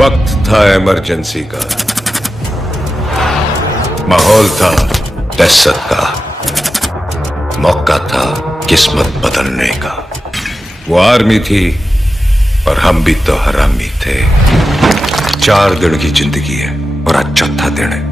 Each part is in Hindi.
वक्त था इमरजेंसी का। माहौल था दहशत का। मौका था किस्मत बदलने का। वो आर्मी थी और हम भी तो हरामी थे। चार दिन की ज़िंदगी है और आज चौथा दिन है।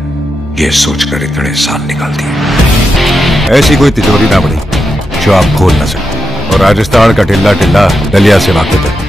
ये सोचकर इतने साल निकाल दिए। ऐसी कोई तिजोरी ना बड़ी जो आप खोल ना सकते। और राजस्थान का टिल्ला टिल्ला दलिया से वाकिफ है।